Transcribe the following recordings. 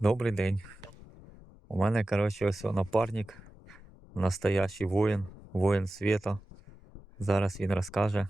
Добрий день. У мене, коротше, ось напарник, настоящий воїн, воїн світу. Зараз він розкаже,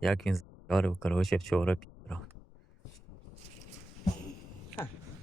як він здарив, коротше, вчора Пітера.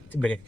Ти, блядь.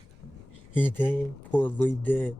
Іде, подло йде.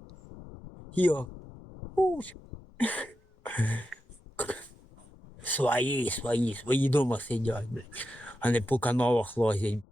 Йо. Свої, свої, свої дома сидять, блядь. А не по каналах лазять.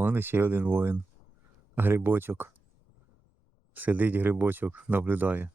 А вон ще один воїн. Грибочок. Сидить грибочок, наблюдає.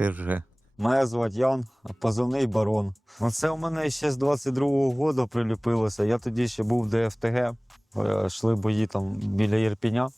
Рже. Мене звати Ян, позивний барон. Оце у мене ще з 22-го року приліпилося. Я тоді ще був в ДФТГ, е, йшли бої там біля Єрпіня.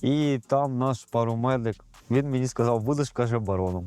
І там наш паромедик, він мені сказав, будеш, каже, бароном.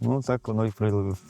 Ну, так воно й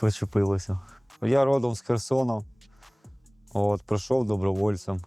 причепилося. Я родом з Херсона. От, прийшов добровольцем.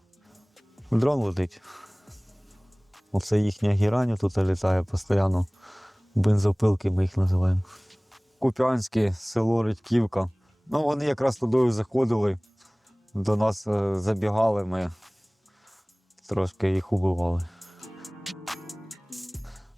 Дрон летить. Оце їхня гіраня тут літає постійно. Бензопилки ми їх називаємо. Куп'янське село Редьківка. Ну, вони якраз туди заходили, до нас е, забігали, ми трошки їх убивали.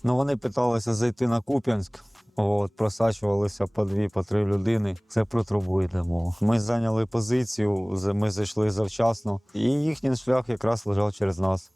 Ну, вони питалися зайти на Куп'янськ, от, просачувалися по дві, по три людини. Це про трубу йде мова. Ми зайняли позицію, ми зайшли завчасно, і їхній шлях якраз лежав через нас,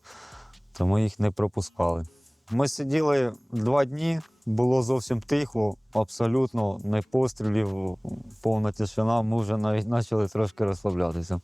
тому їх не пропускали. Ми сиділи два дні, було зовсім тихо, абсолютно не пострілів, повна тишина. Ми вже навіть почали трошки розслаблятися,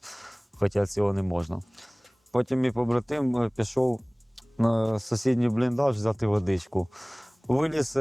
хоча цього не можна. Потім мій побратим е, пішов на сусідній бліндаж взяти водичку. Виліз.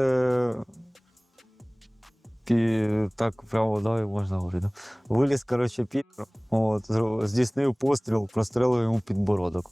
Пі... Так, прямо да, можна говорити. Виліз, коротше, пір, от, здійснив постріл, прострелив йому підбородок.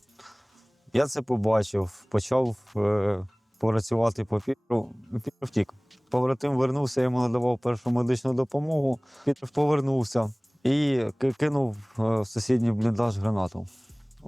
Я це побачив, почав е, працювати по піру, Пітер втік. Побратим вернувся, йому надавав першу медичну допомогу. Пітер повернувся і кинув е, в сусідній бліндаж гранату.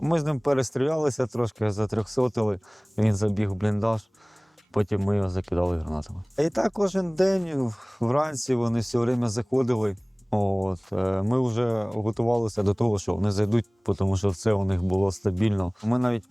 Ми з ним перестрілялися трошки, затрьохсотили. Він забіг в бліндаж, потім ми його закидали гранатами. І так кожен день вранці вони все время заходили. От, е, ми вже готувалися до того, що вони зайдуть, тому що це у них було стабільно. Ми навіть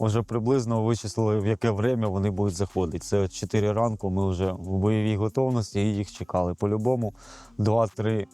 вже приблизно вичислили, в яке время вони будуть заходити. Це 4 ранку. Ми вже в бойовій готовності і їх чекали. По-любому 2-3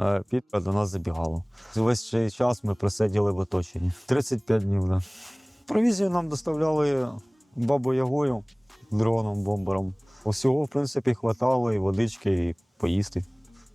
е, підка до нас забігало. Весь цей час ми просиділи в оточенні. 35 днів. Да. Провізію нам доставляли бабу Ягою, дроном, бомбером. Усього, в принципі, хватало і водички, і поїсти.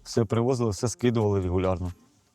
Все привозили, все скидували регулярно.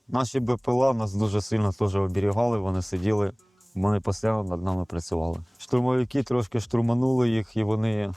Наші БПЛА нас дуже сильно теж оберігали, вони сиділи, вони постійно над нами працювали. Штурмовики трошки штурманули їх і вони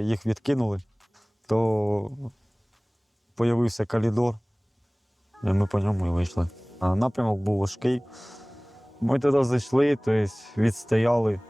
їх відкинули, то появився калідор, і ми по ньому і вийшли. А напрямок був важкий. Ми туди зайшли, тобто відстояли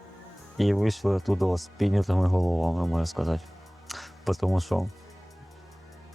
і вийшли оттуда з піднятими головами, можна сказати. Тому що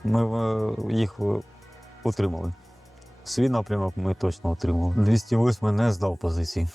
ми е, їх е, утримали. Свій напрямок ми точно отримали. 208 не здав позиції.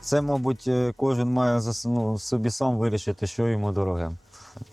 Це, мабуть, е, кожен має ну, собі сам вирішити, що йому дороге.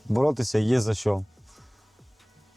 Боротися є за що.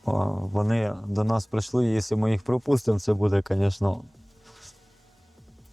Вони до нас прийшли, якщо ми їх пропустимо, це буде, звісно,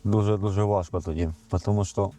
дуже-дуже важко тоді. Тому що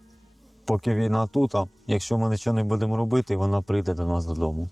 поки війна тут, а якщо ми нічого не будемо робити, вона прийде до нас додому.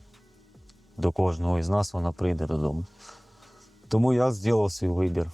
До кожного із нас вона прийде додому. Тому я зробив свій вибір.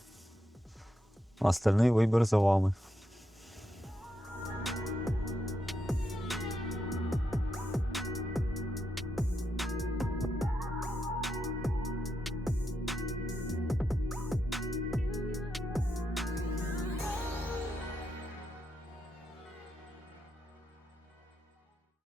Остальний вибір за вами.